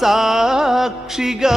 సాక్షిగా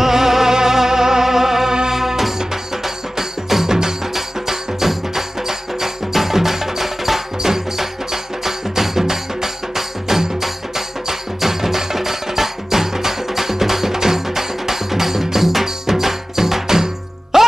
ఆ!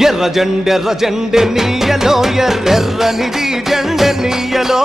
ఎర్ర జెండెర్ర జెండె నీయలో ఎర్రెర్రనిది జెండె నీయలో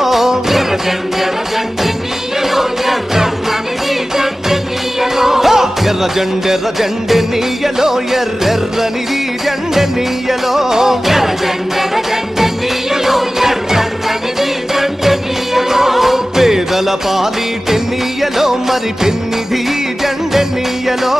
ఆ! ఎర్ర జెండెర్ర జెండె నీయలో ఎర్రెర్రనిది జెండె నీయలో. పేదల పాలిటె నీయలో. మరి పెన్నిధి జెండె నీయలో.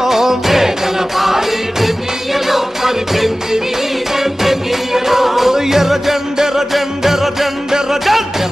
ఎర్ర జెండెర్ర జెండెర్ర జెండెర్ర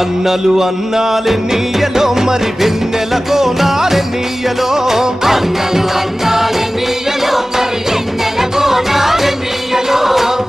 అన్నాలే నీయలో మరి వెన్నెల కోనాలే నీయలో.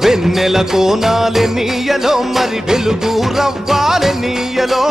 వెన్నెల కోనాలే నీయలో. మరి వెలుగు రవ్వాలే నీయలో.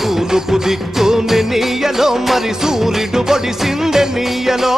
తూర్పు దిక్కుని నీయలో మరి సూర్యుడు పొడిసిందె నీయలో.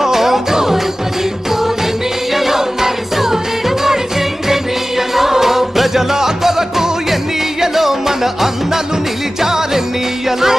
అన్నలు నిలిచారెన్నీయలో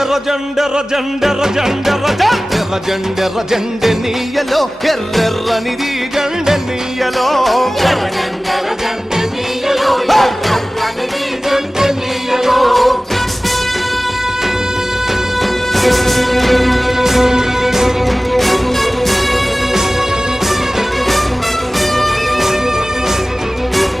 ఎర్ర జెండెర్ర జెండెర్ర జెండెర్ర జెండెర్ర జెండెర్ర జెండె నీయలో. ఎర్రెర్రనిది జెండె నీయలో.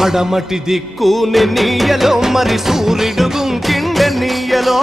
పడమటి దిక్కుని నీయలో మరి సూర్యుడు గుంకిండె నీయలో.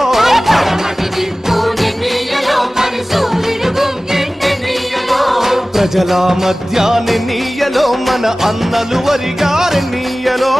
ప్రజల మధ్యాని నీయలో మన అన్నలు వరిగారి నీయలో.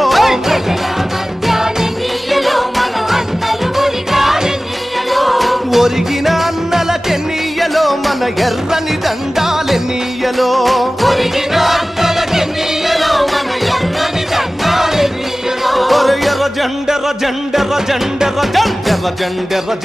ఒరిగిన అన్నలకె నీయలో మన ఎర్రని దండాలె నీయలో ఒర ఎర్ర జెండెర్ర జెండెర్ర జెండెర్ర జెండెర్ర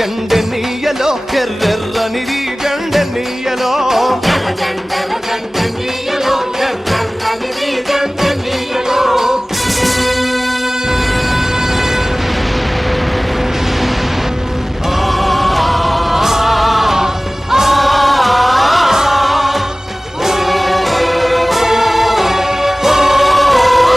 జెండెర్ర జెండె నీయలో ఎర్రెర్రనిది జెండె నీయలో.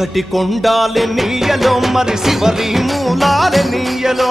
చీకటి కొండాలె నీయలో మరి శివరి మూలాలె నీయలో.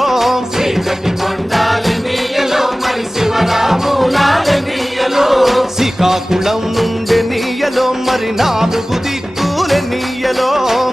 శ్రీకాకుళం నుండి నీయలో మరి నాలుగు దిక్కులె నీయలో.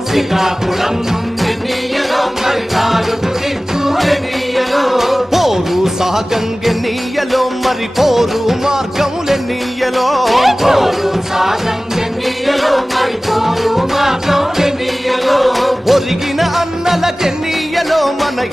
శ్రీకాకుళం నుండి నీయలో మరి నాలుగు దిక్కుల నీయలో. పోరు సాగంగె నీయలో మరి పోరు మార్గములె నీయలో. పోరు సాగం నీయలో మరి పోరు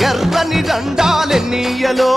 ఎర్రని దండాలెన్నియలో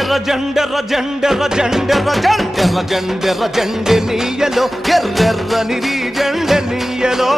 ఎర్ర జెండెర్ర జెండెర్ర జెండెర్ర జెండెర్ర జెండెర్ర జెండెనీయలో ఎర్రెర్రని జెండెనీయలో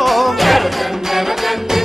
ఎర్రని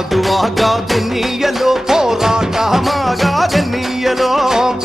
ఆగదు ఆగాదెన్నీయలో పోరాటమాగాదెన్నీయలో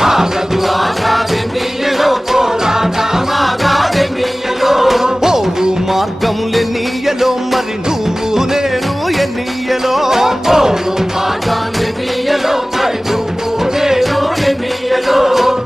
ఆగదు ఆగాదెన్నియలో పోరాటమాగాదెన్నియలో ఓరు మార్గములెన్నీయలో మరి నువ్వు నేను ఎన్నీయలో.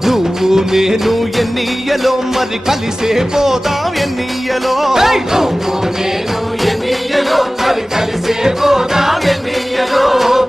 నువ్వు నేను ఎన్నియలో. మరి కలిసే పోదాం ఎన్నీయలో. నేను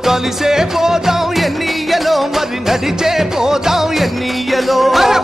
కలిసే పోదాం ఎన్నియలో? మరి నడిచే పోదాం ఎన్నీయలో?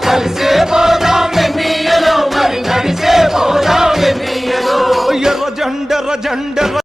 కలిసే పోదాం